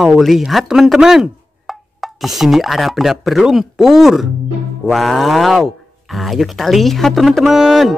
Wow, lihat teman-teman. Di sini ada benda berlumpur. Wow, ayo kita lihat teman-teman.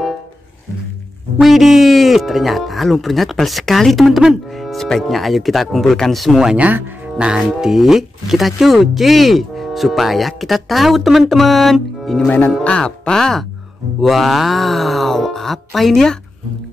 Widih, ternyata lumpurnya tebal sekali teman-teman. Sebaiknya ayo kita kumpulkan semuanya. Nanti kita cuci supaya kita tahu teman-teman. Ini mainan apa? Wow, apa ini ya?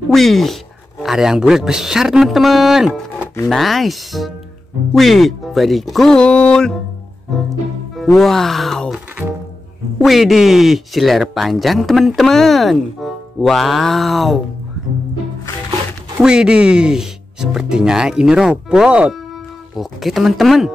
Wih, ada yang bulat besar teman-teman. Nice. Wih, very cool. Wow. Widih, siler panjang teman-teman. Wow. Widih, sepertinya ini robot. Oke teman-teman,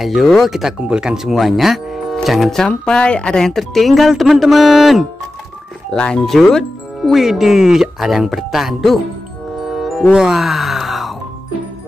ayo kita kumpulkan semuanya. Jangan sampai ada yang tertinggal teman-teman. Lanjut. Widih, ada yang bertanduk. Wow.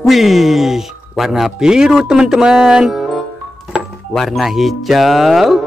Wih, warna biru teman-teman. Warna hijau.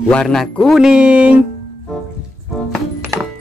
Warna kuning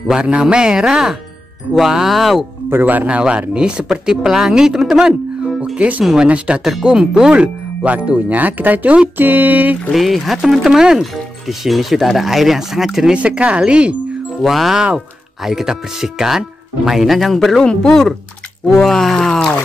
warna merah. Wow, berwarna-warni seperti pelangi, teman-teman. Oke, semuanya sudah terkumpul. Waktunya kita cuci. Lihat, teman-teman. Di sini sudah ada air yang sangat jernih sekali. Wow, ayo kita bersihkan mainan yang berlumpur. Wow.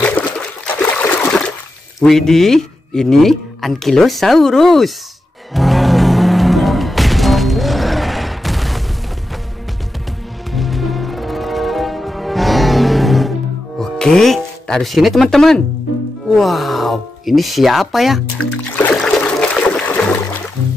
Widih, ini Ankylosaurus. Oke, taruh sini teman-teman. Wow, ini siapa ya?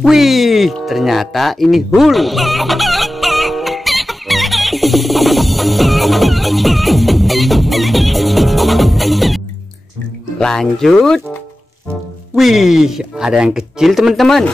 Wih, ternyata ini Hul. Lanjut. Wih, ada yang kecil teman-teman.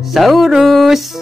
Saurus.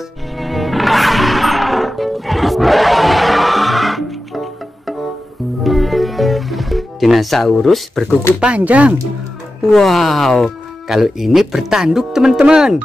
dinosaurus berkuku panjang. Wow, kalau ini bertanduk teman-teman.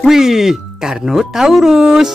Wih, Carnotaurus.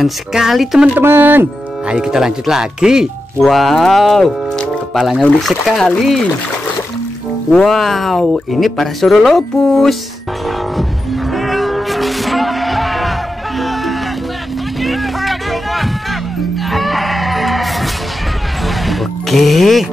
Keren sekali teman-teman. Ayo kita lanjut lagi. Wow, kepalanya unik sekali. Wow, ini para Parasaurolophus. Oke.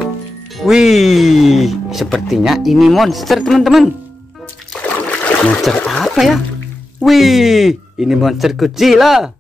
Wih, sepertinya ini monster, teman-teman. Monster apa ya? Wih, ini monster Godzilla.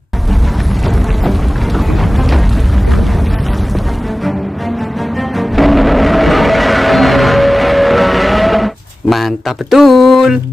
Mantap betul.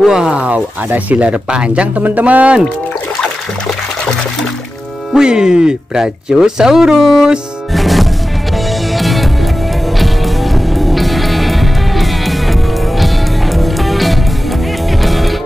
Wow, ada silar panjang, teman-teman. Wih, Brachiosaurus.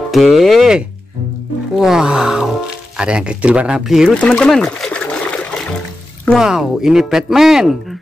Oke. Wow, ada yang kecil warna biru, teman-teman. Wow, ini Batman.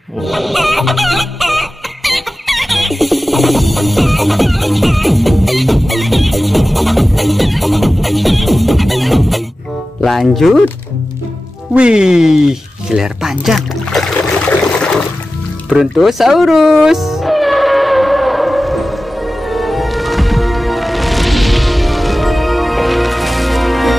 Lanjut. Wih, siler panjang. Brontosaurus.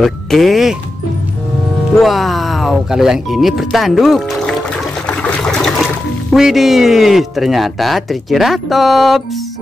Oke. Wow, kalau yang ini bertanduk. Widih, ternyata Triceratops.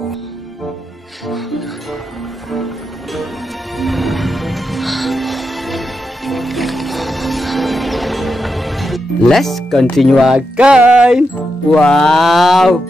Let's continue again. Wow.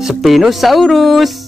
Spinosaurus.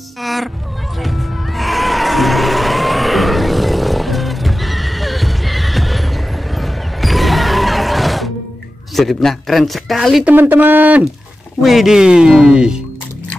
Siripnya keren sekali teman-teman. Widih,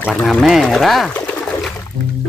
warna merah.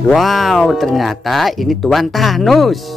Wow, ternyata ini Tuan Thanos.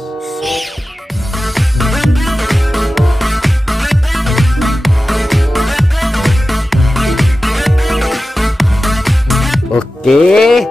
Oke. Oke.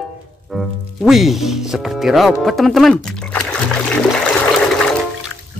Wih, seperti robot teman-teman.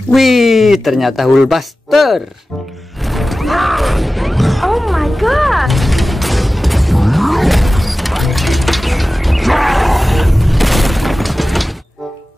Wih, ternyata Hulkbuster. Oh my god!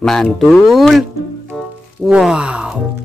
Mantul. Wow.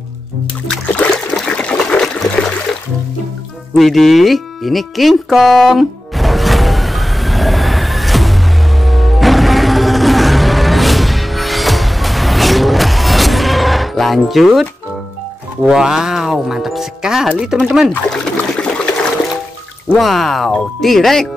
Widih, ini King Kong. Lanjut. Wow, mantap sekali teman-teman. Wow, T-Rex.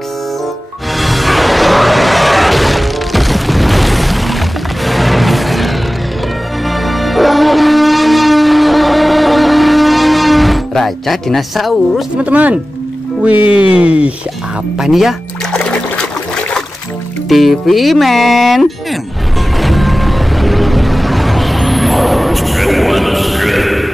Raja dinosaurus teman-teman. Wih, apa nih ya? TV Man.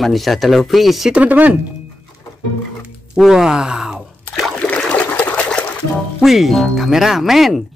Manusia televisi teman-teman. Wow. Wih, kameramen.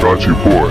Got you, boy.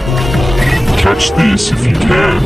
Catch this if you can.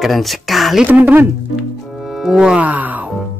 Keren sekali teman-teman. Wow.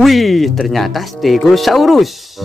Wih, ternyata Stegosaurus.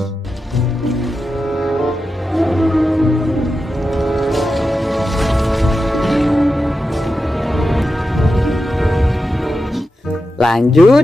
Lanjut.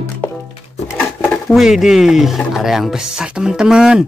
Widih, area yang besar teman-teman.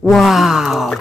Wow.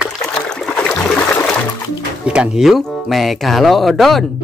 Ikan hiu megalodon.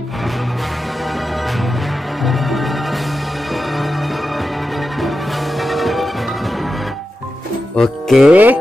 Oke.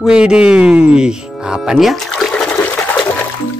Widih, apa nih ya?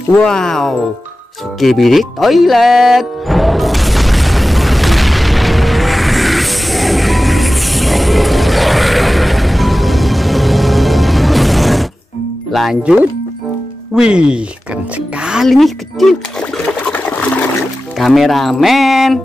Wow, Skibidi toilet. Lanjut. Wih, keren sekali nih kecil. Kameramen.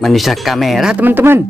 Manusia kamera, teman-teman.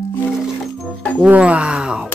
Wow.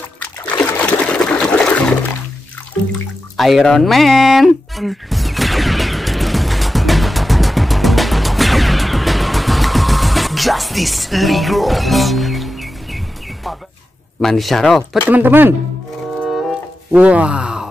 Iron Man. League Rules. manusia robot teman-teman? Wow.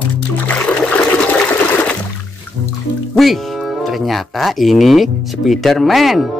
Wih ternyata ini Spiderman.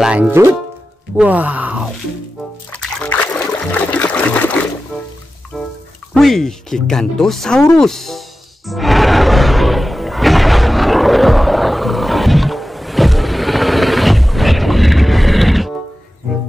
Lanjut. Wow Gigantosaurus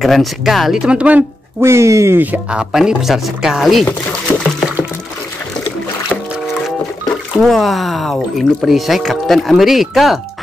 Keren sekali teman-teman. Wih, apa nih besar sekali. Wow, ini perisai Kapten Amerika.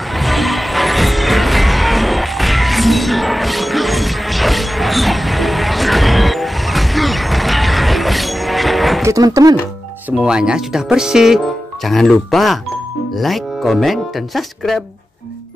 Oke teman-teman, semuanya sudah bersih. Jangan lupa like, comment, dan subscribe.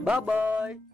Bye-bye.